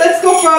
let's go for